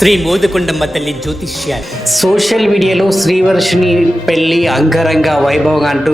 శ్రీ మోదకొండమ్మ తల్లి జ్యోతిష్యాలు. సోషల్ మీడియాలో శ్రీవర్షిని పెళ్ళి అంగరంగ వైభవంగా అంటూ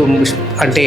అంటే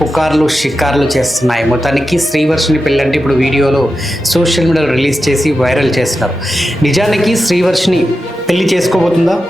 పుకార్లు షికార్లు చేస్తున్నాయి. మొత్తానికి శ్రీవర్షిని పెళ్ళి అంటే ఇప్పుడు వీడియోలో సోషల్ మీడియాలో రిలీజ్ చేసి వైరల్ చేస్తున్నారు. నిజానికి శ్రీవర్షిని పెళ్ళి చేసుకోబోతుందా?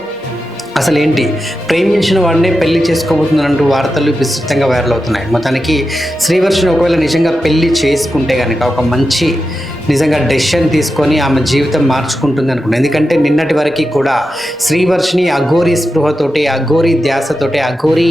అసలు ఏంటి? ప్రేమించిన వాడినే పెళ్ళి చేసుకోబోతుందంటూ వార్తలు విస్తృతంగా వైరల్ అవుతున్నాయి. మొత్తానికి శ్రీవర్షిని ఒకవేళ నిజంగా పెళ్ళి చేసుకుంటే కనుక ఒక మంచి నిజంగా డెసిషన్ తీసుకొని ఆమె జీవితం మార్చుకుంటుంది అనుకున్నాను ఎందుకంటే నిన్నటి వరకు కూడా శ్రీవర్షిని అఘోరి స్పృహతోటి అఘోరి ధ్యాసతోటి అఘోరి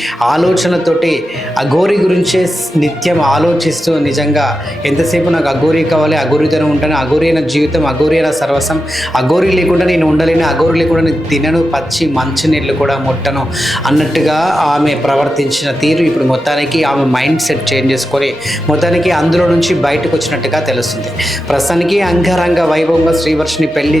ఆలోచనతోటి అఘోరి గురించే నిత్యం ఆలోచిస్తూ నిజంగా ఎంతసేపు నాకు అఘోరి కావాలి అఘోరితోనే ఉంటాను అఘోరి అయిన జీవితం అఘోరి అయిన సర్వసం అఘోరి లేకుండా నేను ఉండలేను అఘోరి లేకుండా నేను తినను పచ్చి మంచినీళ్ళు కూడా ముట్టను అన్నట్టుగా ఆమె ప్రవర్తించిన తీరు ఇప్పుడు మొత్తానికి ఆమె మైండ్ సెట్ చేంజ్ చేసుకొని మొత్తానికి అందులో నుంచి బయటకు వచ్చినట్టుగా తెలుస్తుంది. ప్రస్తుతానికి అంగరంగ వైభవంగా శ్రీవర్షిని పెళ్ళి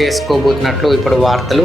చేసుకోబోతున్నట్లు ఇప్పుడు వార్తలు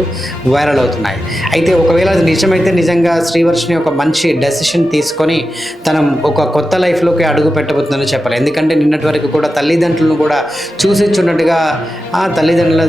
వైరల్ అవుతున్నాయి. అయితే ఒకవేళ అది నిజమైతే నిజంగా శ్రీవర్షిని ఒక మంచి డెసిషన్ తీసుకొని తన ఒక కొత్త లైఫ్లోకి అడుగు పెట్టబోతుందని చెప్పాలి. ఎందుకంటే నిన్నటి వరకు కూడా తల్లిదండ్రులను కూడా చూసిచ్చున్నట్టుగా ఆ తల్లిదండ్రుల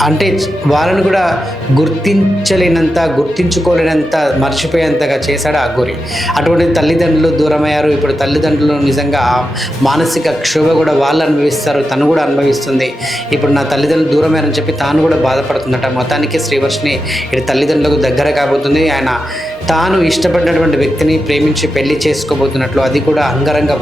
అంటే వాళ్ళని కూడా గుర్తించలేనంత గుర్తించుకోలేనంత మర్చిపోయేంతగా చేశాడు ఆ గురి. అటువంటి తల్లిదండ్రులు దూరమయ్యారు. ఇప్పుడు తల్లిదండ్రులు నిజంగా మానసిక క్షోభ కూడా వాళ్ళు అనుభవిస్తారు. తను కూడా అనుభవిస్తుంది. ఇప్పుడు నా తల్లిదండ్రులు దూరమయ్యారని చెప్పి తాను కూడా బాధపడుతుందట. మొత్తానికి శ్రీవర్షిని ఇటు తల్లిదండ్రులకు దగ్గర కాబోతుంది. ఆయన తాను ఇష్టపడినటువంటి వ్యక్తిని ప్రేమించి పెళ్ళి చేసుకోబోతున్నట్లు అది కూడా అంగరంగ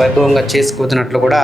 వైభవంగా చేసుకోబోతున్నట్లు కూడా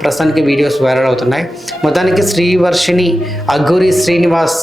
ప్రస్తుతానికి వీడియోస్ వైరల్ అవుతున్నాయి. మొత్తానికి శ్రీవర్షిని అఘోరి శ్రీనివాస్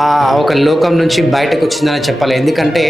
ఆ ఒక లోకం నుంచి బయటకు వచ్చిందని చెప్పాలి. ఎందుకంటే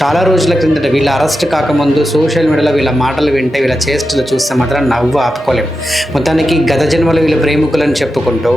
చాలా రోజుల క్రిందట వీళ్ళ అరెస్ట్ కాకముందు సోషల్ మీడియాలో వీళ్ళ మాటలు వింటే వీళ్ళ చేష్టలు చూస్తే మాత్రం నవ్వు ఆపుకోలేం. మొత్తానికి గత జన్మలో వీళ్ళ ప్రేమికులని చెప్పుకుంటూ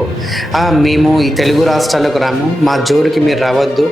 మేము ఈ తెలుగు రాష్ట్రాలకు రాము. మా జోరుకి మీరు రావద్దు.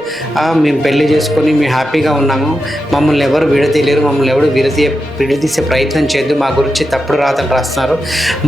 మేము పెళ్ళి చేసుకొని మేము హ్యాపీగా ఉన్నాము. మమ్మల్ని ఎవరు విడతీయలేరు మమ్మల్ని ఎవరు విడతీయ విడదీసే ప్రయత్నం చేయొద్దు. మా గురించి తప్పుడు రాతలు రాస్తున్నారు.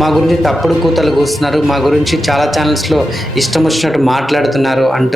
మా గురించి తప్పుడు కూతలు కూస్తున్నారు. మా గురించి చాలా ఛానల్స్లో ఇష్టం వచ్చినట్టు మాట్లాడుతున్నారు అంటూ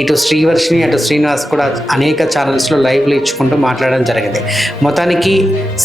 ఇటు శ్రీవర్షిని అటు శ్రీనివాస్ కూడా అనేక ఛానల్స్లో లైవ్లు ఇచ్చుకుంటూ మాట్లాడడం జరిగింది. మొత్తానికి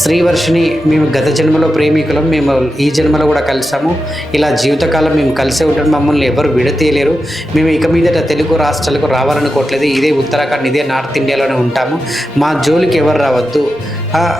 శ్రీవర్షిని మేము గత జన్మలో ప్రేమికులం మేము ఈ జన్మలో కూడా కలిసాము. ఇలా జీవితకాలం మేము కలిసే ఉంటాం మమ్మల్ని ఎవరు విడతీయలేరు. మేము ఇక మీదట తెలుగు రాష్ట్రాలకు రావాలనుకోవట్లేదు. ఇదే ఉత్తరాఖండ్ ఇదే నార్త్ ఇండియాలోనే ఉంటాము. మా జోలికి ఎవరు రావద్దు.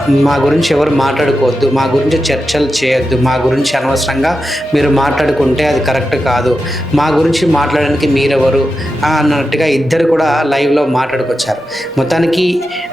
మా గురించి ఎవరు మాట్లాడుకోవద్దు మా గురించి చర్చలు చేయొద్దు మా గురించి అనవసరంగా మీరు మాట్లాడుకుంటే అది కరెక్ట్ కాదు. మా గురించి మాట్లాడడానికి మీరెవరు? అన్నట్టుగా ఇద్దరు కూడా లైవ్లో మాట్లాడుకొచ్చారు. మొత్తానికి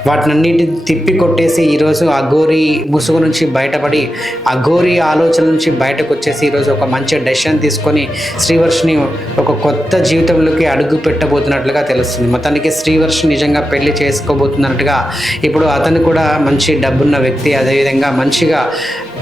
వాటినన్నిటి తిప్పి కొట్టేసి ఈరోజు అఘోరి ముసుగు నుంచి బయటపడి అఘోరి ఆలోచన నుంచి బయటకు వచ్చేసి ఈరోజు ఒక మంచి డెసిషన్ తీసుకొని శ్రీవర్షిని ఒక కొత్త జీవితంలోకి అడుగు పెట్టబోతున్నట్లుగా తెలుస్తుంది. మొత్తానికి శ్రీవర్షి నిజంగా పెళ్ళి చేసుకోబోతున్నట్టుగా ఇప్పుడు అతను కూడా మంచి డబ్బున్న వ్యక్తి అదేవిధంగా మంచిగా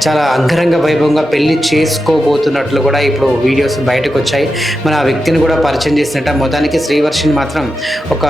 చాలా అంగరంగ వైభవంగా పెళ్ళి చేసుకోబోతున్నట్లు కూడా ఇప్పుడు వీడియోస్ బయటకు వచ్చాయి. మన ఆ వ్యక్తిని కూడా పరిచయం చేసినట్ట. మొత్తానికి శ్రీవర్షిని మాత్రం ఒక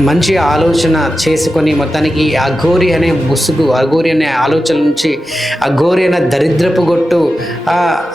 మంచి ఆలోచన చేసుకొని మొత్తానికి అఘోరి అనే ముసుగు అఘోరి అనే ఆలోచన నుంచి అఘోరి అనే దరిద్రపు గొట్టు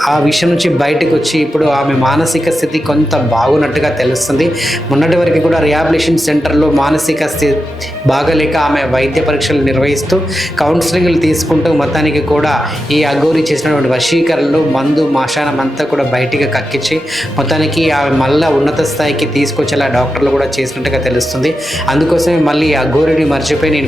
ఆ విషయం నుంచి బయటకు వచ్చి ఇప్పుడు ఆమె మానసిక స్థితి కొంత బాగున్నట్టుగా తెలుస్తుంది. మొన్నటి వరకు కూడా రిహాబిలిటేషన్ సెంటర్లో మానసిక స్థితి బాగలేక ఆమె వైద్య పరీక్షలు నిర్వహిస్తూ కౌన్సిలింగ్లు తీసుకుంటూ మొత్తానికి కూడా ఈ అఘోరి చేసినటువంటి వశీకరణలు మందు మాషానం అంతా కూడా బయటికి కక్కించి మొత్తానికి ఆమె మళ్ళా ఉన్నత స్థాయికి తీసుకొచ్చేలా డాక్టర్లు కూడా చేసినట్టుగా తెలుస్తుంది. అందుకోసమే మళ్ళీ ఆ గోరిని మర్చిపోయి నేను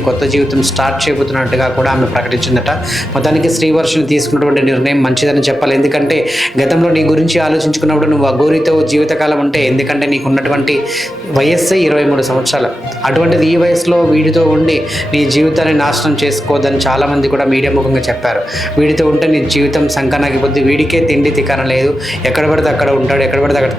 కొత్త జీవితం స్టార్ట్ చేయబోతున్నట్టుగా కూడా ఆమె ప్రకటించిందట. మొత్తానికి శ్రీవర్షిని తీసుకున్నటువంటి నిర్ణయం మంచిదని చెప్పాలి. ఎందుకంటే గతంలో నీ గురించి ఆలోచించుకున్నప్పుడు నువ్వు ఆ గోరితో జీవితకాలం ఉంటే ఎందుకంటే నీకు ఉన్నటువంటి వయస్సే ఇరవై మూడు సంవత్సరాలు. అటువంటిది ఈ వయసులో వీడితో ఉండి నీ జీవితాన్ని నాశనం చేసుకోదని చాలామంది కూడా మీడియా ముఖంగా చెప్పారు. వీడితో ఉంటే నీ జీవితం సంకనాగిపోద్ది. వీడికే తిండి తికాన లేదు. ఎక్కడ పడితే అక్కడ ఉంటాడు. ఎక్కడ పడితే అక్కడ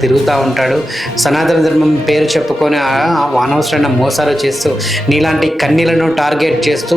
తిరుగుతూ ఉంటాడు. సనాతన ధర్మం పేరు చెప్పుకొని ఆ అనవసరమైన మోసాలు చేస్తూ నీలాంటి కన్నీలను టార్గెట్ చేస్తూ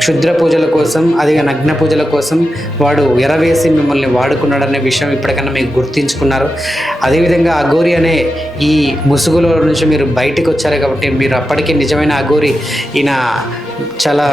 క్షుద్ర పూజల కోసం అది నగ్న పూజల కోసం వాడు ఎరవేసి మిమ్మల్ని వాడుకున్నాడనే విషయం ఇప్పటికన్నా మీకు గుర్తించుకున్నారు. అదేవిధంగా అఘోరి అనే ఈ ముసుగులో నుంచి మీరు బయటకు వచ్చారు కాబట్టి మీరు అప్పటికే నిజమైన అఘోరి. ఈయన చాలా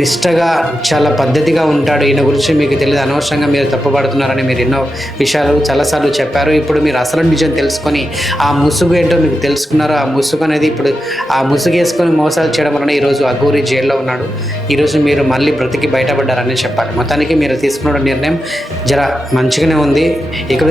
నిష్టగా చాలా పద్ధతిగా ఉంటాడు. ఈయన గురించి మీకు తెలియదు. అనవసరంగా మీరు తప్పుపడుతున్నారని మీరు ఎన్నో విషయాలు చాలాసార్లు చెప్పారు. ఇప్పుడు మీరు అసలు నిజం తెలుసుకొని ఆ ముసుగు ఏంటో మీకు తెలుసుకున్నారు? ఆ ముసుగు అనేది ఇప్పుడు ఆ ముసుగు వేసుకొని మోసాలు చేయడం వలన ఈరోజు అఘోరి జైల్లో ఉన్నాడు. ఈరోజు మీరు మళ్ళీ బ్రతికి బయటపడ్డారని చెప్పాలి. మొత్తానికి మీరు తీసుకున్న నిర్ణయం జర మంచిగానే ఉంది. ఇక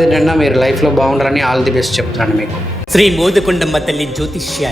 మీరు లైఫ్లో బాగుండాలని ఆల్ ది బెస్ట్ చెప్తున్నాను మీకు. శ్రీ మోదకొండమ్మ తల్లి జ్యోతిష్యాలు.